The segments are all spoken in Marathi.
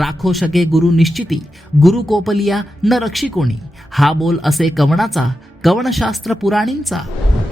राखो शके गुरु निश्चिती गुरु कोपलिया न रक्षी कोणी. हा बोल असे कवणाचा कवणशास्त्र पुराणींचा.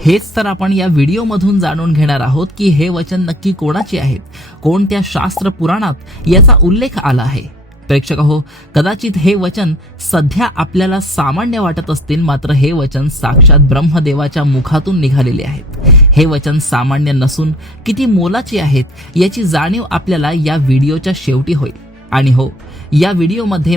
हेच तर आपण या व्हिडिओमधून जाणून घेणार आहोत की हे वचन नक्की कोणाचे आहेत कोणत्या शास्त्र पुराणात याचा उल्लेख आला आहे. प्रेक्षक हो कदाचित हे वचन सध्या आपल्याला सामान्य वाटत असतील मात्र हे वचन साक्षात ब्रह्मदेवाच्या मुखातून निघालेले आहेत. हे वचन सामान्य नसून किती मोलाचे आहेत याची जाणीव आपल्याला या व्हिडिओच्या शेवटी होईल. आणि हो या व्हिडिओमध्ये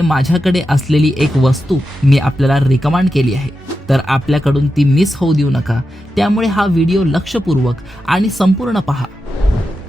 माझ्याकडे असलेली एक वस्तू मी आपल्याला रिकमांड केली आहे. तर आपल्याकडून ती मिस होऊ देऊ नका. त्यामुळे हा व्हिडिओ लक्षपूर्वक आणि संपूर्ण पहा.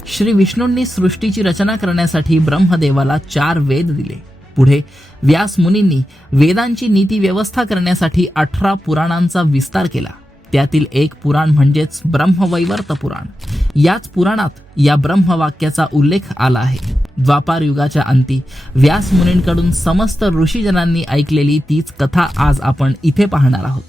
श्री विष्णूंनी सृष्टीची रचना करण्यासाठी ब्रह्मदेवाला चार वेद दिले. पुढे व्यास मुनींनी वेदांची नीती व्यवस्था करण्यासाठी अठरा पुराणांचा विस्तार केला. त्यातील एक पुराण म्हणजेच ब्रह्मवैवर्त पुराण. याच पुराणात या ब्रह्मवाक्याचा उल्लेख आला आहे. द्वापार युगाच्या अंती व्यास मुनींकडून समस्त ऋषीजनांनी ऐकलेली तीच कथा आज आपण इथे पाहणार आहोत.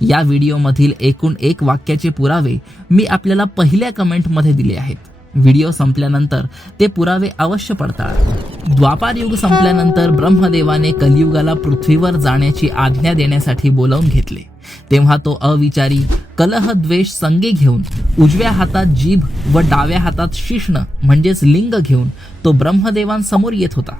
या व्हिडिओमधील एकूण एक वाक्याचे पुरावे मी आपल्याला पहिल्या कमेंटमध्ये दिले आहेत. व्हिडिओ संपल्यानंतर ते पुरावे अवश्य पडताळा. द्वापार युग संपल्यानंतर ब्रह्मदेवाने कलियुगाला पृथ्वीवर जाण्याची आज्ञा देण्यासाठी बोलावून घेतले. तेव्हा तो अविचारी कलह द्वेष संगे घेऊन उजव्या हातात जीभ व डाव्या हातात शिष्ण म्हणजेच लिंग घेऊन तो ब्रह्मदेवांसमोर येत होता.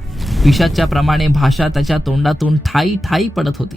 पिशाच्या प्रमाणे भाषा त्याच्या तोंडातून ठाई ठाई पडत होती.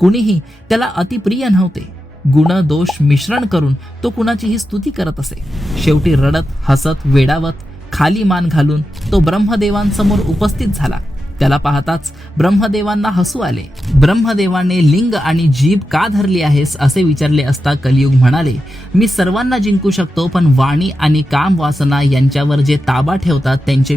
कुणीही त्याला अतिप्रिय नव्हते. गुण दोष मिश्रण करून तो कुणाचीही स्तुती करत असे. शेवटी रडत हसत वेडावत खाली मान घालून तो ब्रह्मदेवांसमोर उपस्थित झाला. त्याला पाहताच ब्रह्मदेवांना हसू आले. ब्रह्मदेवाने लिंग आणि जीभ का धरली आहेस असे विचारले असता कलियुग म्हणाले मी सर्वांना जिंकू शकतो पण वाणी आणि काम वासना यांच्यावर जे ताबा ठेवतात त्यांचे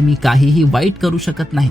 मी काहीही वाईट करू शकत नाही.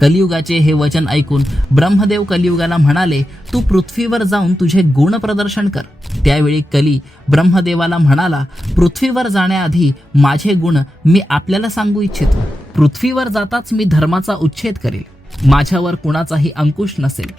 कलियुगाचे हे वचन ऐकून ब्रह्मदेव कलियुगाला म्हणाले तू पृथ्वीवर जाऊन तुझे गुण प्रदर्शन कर. त्यावेळी कली ब्रह्मदेवाला म्हणाला पृथ्वीवर जाण्याआधी माझे गुण मी आपल्याला सांगू इच्छितो. पृथ्वीवर जाताच मी धर्माचा उच्छेद करेल. माझ्यावर कुणाचाही अंकुश नसेल.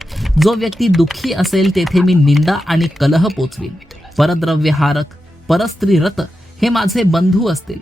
जो व्यक्ती दुःखी असेल तेथे मी निंदा आणि कलह पोचवीन. परद्रव्यहारक परस्त्री रत हे माझे बंधू असतील.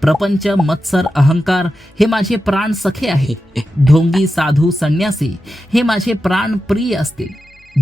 प्रपंच मत्सर अहंकार हे माझे प्राण सखे आहेत. ढोंगी साधू संन्यासी हे माझे प्राण प्रिय असतील.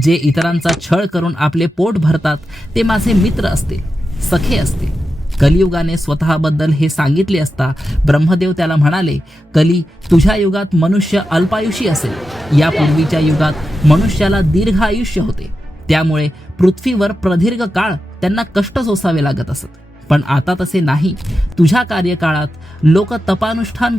जे इतरांचा छळ करून आपले पोट भरतात ते माझे मित्र असतील सखे असतील. कलियुगाने स्वतःबद्दल हे सांगितले असता ब्रह्मदेव त्याला म्हणाले कली तुझ्या युगात मनुष्य अल्पायुषी असेल. यापूर्वीच्या युगात मनुष्याला दीर्घ आयुष्य होते. त्यामुळे पृथ्वीवर प्रदीर्घ काळ त्यांना कष्ट सोसावे लागत असत. पण आता तसे नाही. तुझ्या कार्यकाळात लोक तपानुष्ठान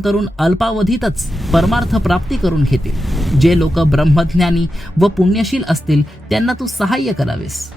करून अल्पावधीतच परमार्थ प्राप्ती करून घेतील. जे लोक ब्रह्मज्ञानी व पुण्यशील असतील त्यांना तू सहाय्य करावेस.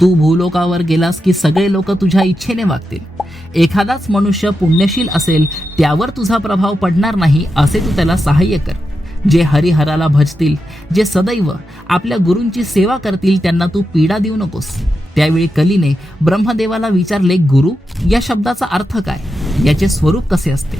तू भूलोकावर गेलास की सगळे लोक तुझ्या इच्छेने वागतील. एखादाच मनुष्य पुण्यशील असेल त्यावर तुझा प्रभाव पडणार नाही असे तू त्याला सहाय्य कर. जे हरिहराला भजतील जे सदैव आपल्या गुरूंची सेवा करतील त्यांना तू पीडा देऊ नकोस. त्यावेळी कलीने ब्रह्मदेवाला विचारले गुरु या शब्दाचा अर्थ काय? याचे स्वरूप कसे असते?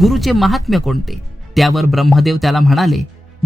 गुरुचे महात्म्य कोणते? त्यावर ब्रह्मदेव त्याला म्हणाले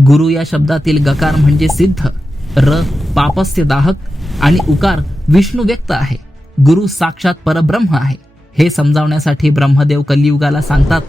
गुरु या शब्दातील गकार म्हणजे सिद्ध. र पापस्य दाहक आणि उकार विष्णू व्यक्त आहे. गुरु साक्षात परब्रह्म आहे. हे समजावण्यासाठी ब्रह्मदेव कलियुगाला सांगतात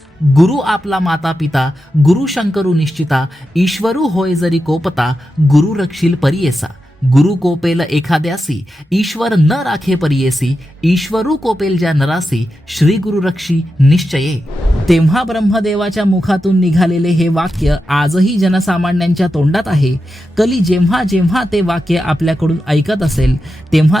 गुरु आपला माता पिता गुरु शंकरू निश्चिता ईश्वरू होय जरी कोपता गुरु रक्षील परियेसा. गुरु कोपेल एखाद्यासी ईश्वर न राखे परियेसी ईश्वरू कोपेल ज्या नरासी श्री गुरु रक्षी निश्चये. तेव्हा ब्रह्मदेवाच्या मुखातून निघालेले हे वाक्य आजही जनसामान्यांच्या तोंडात आहे. कली जेव्हा जेव्हा ते वाक्य आपल्याकडून ऐकत असेल तेव्हा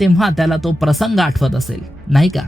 तेव्हा त्याला तो प्रसंग आठवत असेल. नाही का?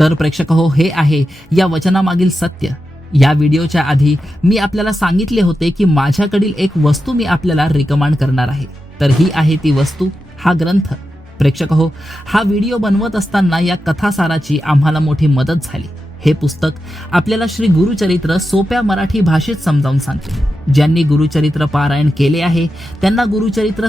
तर प्रेक्षक हो हे आहे या वचनामागील सत्य. या व्हिडिओच्या आधी मी आपल्याला सांगितले होते की माझ्याकडील एक वस्तू मी आपल्याला रिकमांड करणार आहे. तर ही आहे ती वस्तू हा ग्रंथ. प्रेक्षक हो हा व्हिडिओ बनवत असताना या कथासाराची आम्हाला मोठी मदत झाली. हे पुस्तक आपल्याला श्री गुरुचरित्र सोप्या मराठी भाषेत समजावून सांगते. ज्यांनी गुरुचरित्र पारायण केले आहे त्यांना गुरुचरित्र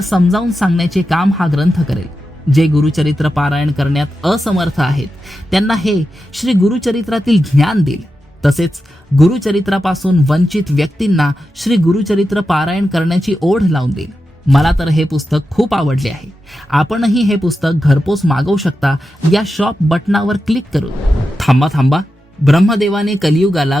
समजावून सांगण्याचे काम हा ग्रंथ करेल. जे गुरुचरित्र पारायण करण्यात असमर्थ आहेत त्यांना हे श्री गुरुचरित्रातील ज्ञान देईल. तसेच गुरुचरित्रापासून वंचित व्यक्तींना श्री गुरुचरित्र पारायण करण्याची ओढ लावून देईल मला तर हे पुस्तक खूप आवडले आहे. आपणही हे पुस्तक घरपोच मागवू शकता या शॉप बटनावर क्लिक करून. थांबा थांबा. ब्रह्मदेवाने कलियुगाला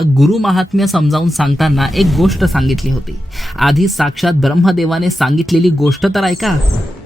गुरु महात्म्य समजावून सांगताना एक गोष्ट सांगितली होती. आधी साक्षात ब्रह्मदेवाने सांगितलेली गोष्ट तर ऐका.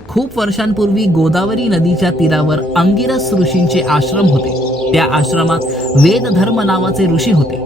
खूप वर्षांपूर्वी गोदावरी नदीच्या तीरावर अंगिरस ऋषींचे आश्रम होते. त्या आश्रमात वेद धर्म नावाचे ऋषी होते.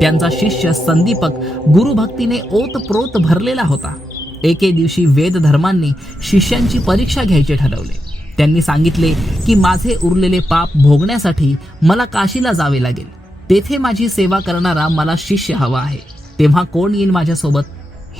त्यांचा शिष्य संदीपक गुरुभक्तीने ओतप्रोत भरलेला होता. एके दिवशी वेद धर्मांनी शिष्यांची परीक्षा घ्यायचे ठरवले. त्यांनी सांगितले की माझे उरलेले पाप भोगण्यासाठी मला काशीला जावे लागेल. तेथे माझी सेवा करणारा मला शिष्य हवा आहे. तेव्हा कोण येईल माझ्यासोबत?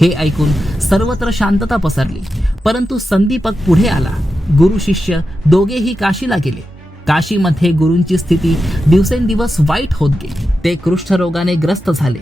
हे ऐकून सर्वत्र शांतता पसरली. परंतु संदीपक पुढे आला. गुरु शिष्य दोघेही काशीला गेले. काशीमध्ये गुरूंची स्थिती दिवसेंदिवस वाईट होत गेली. ते कृष्ठरोगाने ग्रस्त झाले.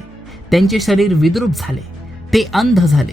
त्यांचे शरीर विद्रूप झाले. ते अंध झाले.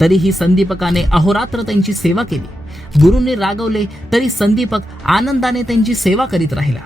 तरीही संदीपकाने अहोरात्र त्यांची सेवा केली. गुरुंनी रागवले तरी संदीपक आनंदाने त्यांची सेवा करीत राहिला.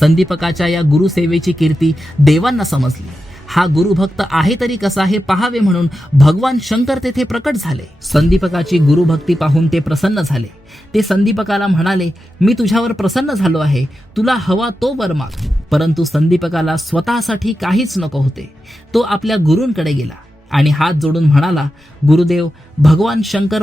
संदीपकाच्या या गुरुसेवेची कीर्ती देवांना समजली. हा गुरुभक्त आहे तरी कसा हे पहावे म्हणून भगवान शंकर तेथे प्रकट झाले. संदीपकाची गुरुभक्ती पाहून ते प्रसन्न झाले. ते संदीपकाला म्हणाले मी तुझ्यावर प्रसन्न झालो आहे. तुला हवा तो वर माग परंतु संदीपकाला स्वतःसाठी काहीच नको होते. तो आपल्या गुरूंकडे गेला आणि हात जोडून म्हणाला गुरुदेव भगवान शंकर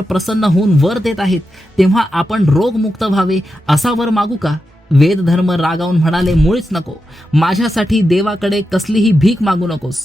प्रसन्न होऊन वर देत आहेत. तेव्हा आपण रोगमुक्त व्हावे असा वर मागू का? वेद धर्म रागावून म्हणाले मुळीच नको. माझ्यासाठी देवाकडे कसलीही भीक मागू नकोस.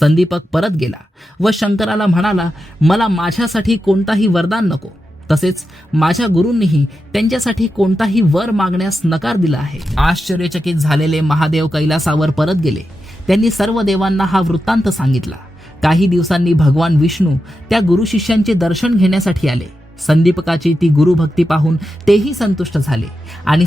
संदीपक परत गेला व शंकराला म्हणाला मला माझ्यासाठी कोणताही वरदान नको. तसेच माझ्या गुरूंनीही त्यांच्यासाठी कोणताही वर मागण्यास नकार दिला आहे. आश्चर्यचकित झालेले महादेव कैलासावर परत गेले. त्यांनी सर्व देवांना हा वृत्तांत सांगितला. काही दिवसांनी भगवान विष्णू त्या गुरुशिष्यांचे दर्शन घेण्यासाठी आले. संदीपकाची ती गुरुभक्ती पाहून तेही संतुष्ट झाले. आणि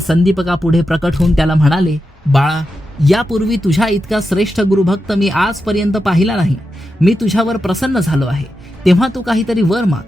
संदीपका पुढे प्रकट होऊन त्याला म्हणाले बाळा यापूर्वी तुझ्या इतका श्रेष्ठ गुरुभक्त मी आजपर्यंत पाहिला नाही. मी तुझ्यावर प्रसन्न झालो आहे. तेव्हा तू काहीतरी वर माग.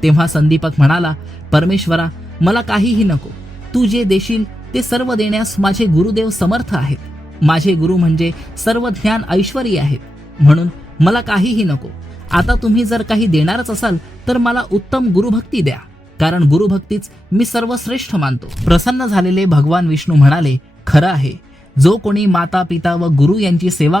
तेव्हा संदीपक म्हणाला परमेश्वरा मला काहीही नको. तू जे देशील ते सर्व देण्यास माझे गुरुदेव समर्थ आहेत. माझे गुरु म्हणजे सर्व ज्ञान ऐश्वरी आहेत. म्हणून मला काहीही नको. आता तुम्ही जर काही देणारच असाल तर मला उत्तम गुरुभक्ती द्या. कारण गुरुभक्तीच मी सर्वश्रेष्ठ मानतो. प्रसन्न झालेले भगवान विष्णू म्हणाले खरं आहे. जो कोणी माता पिता व गुरु यांची सेवा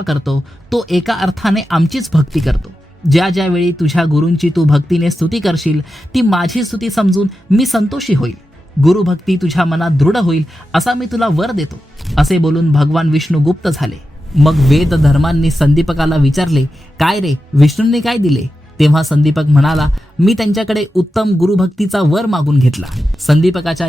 करतो तो एका अर्थाने आमचीच भक्ती करतो. ज्या ज्या वेळी तुझ्या गुरूंची तू भक्तीने स्तुती करशील ती माझी स्तुती समजून मी संतोषी होईल. गुरुभक्ती तुझ्या मनात दृढ होईल असा मी तुला वर देतो. असे बोलून भगवान विष्णू गुप्त झाले. मग वेद धर्मांनी संदीपकाला विचारले काय रे विष्णूंनी काय दिले? तेव्हा संदीपक म्हणाला मी त्यांच्याकडे उत्तम गुरुभक्तीचा वर मागून घेतला. संदीपकाच्या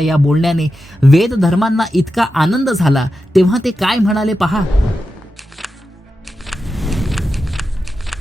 या बोलण्याने वेद धर्मांना इतका आनंद झाला तेव्हा ते काय म्हणाले पहा?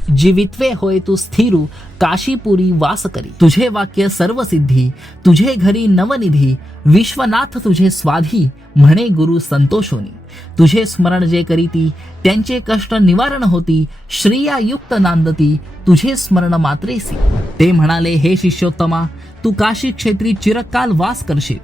जीवित्वे होय तू स्थिरू काशीपुरी वास करी. तुझे वाक्य सर्व सिद्धी तुझे घरी नवनिधी विश्वनाथ तुझे स्वाधी म्हणे गुरु संतोषोनी. तुझे स्मरण जे करीती त्यांचे कष्ट निवारण होती श्रिया युक्त नांदती तुझे स्मरण मात्रेसी ते म्हणाले हे शिष्योत्तमा तू काशी क्षेत्री चिरकाल वास करशील.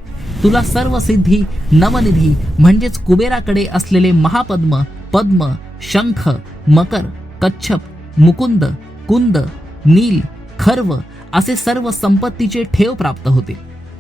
तुला सर्व सिद्धी नवनिधी म्हणजेच कुबेराकडे असलेले महापद्म पद्म शंख मकर कच्छप मुकुंद कुंद नील खर्व असे सर्व संपत्तीचे ठेव प्राप्त होतील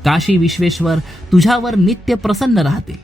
काशी विश्वेश्वर तुझ्यावर नित्य प्रसन्न राहतील.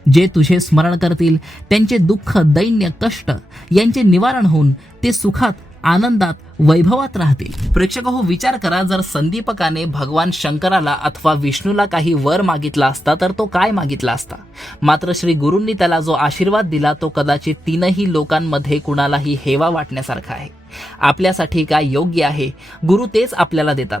जे तुझे स्मरण करतील त्यांचे दुःख दैन्य कष्ट यांचे निवारण होऊन ते सुखात आनंदात वैभवात राहतील. प्रेक्षक हो विचार करा जर संदीपकाने भगवान शंकराला अथवा विष्णूला काही वर मागितला असता तर तो काय मागितला असता? मात्र श्री गुरूंनी त्याला जो आशीर्वाद दिला तो कदाचित तीनही लोकांमध्ये कुणालाही हेवा वाटण्यासारखा आहे. आपल्यासाठी काय योग्य आहे? गुरु तेच आपल्याला देतात.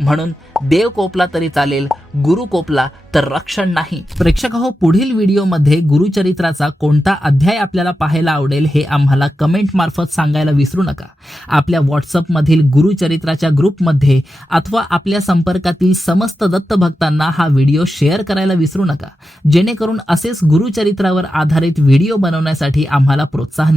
म्हणून देव कोपला तरी चालेल गुरु कोपला तर रक्षण नाही. प्रेक्षक हो पुढील व्हिडिओमध्ये गुरुचरित्राचा कोणता अध्याय आपल्याला पाहायला आवडेल हे आम्हाला कमेंट मार्फत सांगायला विसरू नका. आपल्या व्हॉट्सअप मधील गुरुचरित्राच्या ग्रुपमध्ये अथवा आपल्या संपर्कातील समस्त दत्त भक्तांना हा व्हिडिओ शेअर करायला विसरू नका. जेणेकरून असेच गुरुचरित्रावर आधारित व्हिडिओ बनवण्यासाठी आम्हाला प्रोत्साहन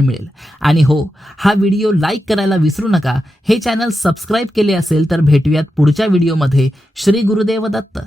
मिळेल. आणि हो हा व्हिडिओ लाईक करायला विसरू नका. हे चॅनल सबस्क्राईब केले असेल तर भेटूयात पुढच्या व्हिडिओमध्ये श्री गुरुदेव दत्त.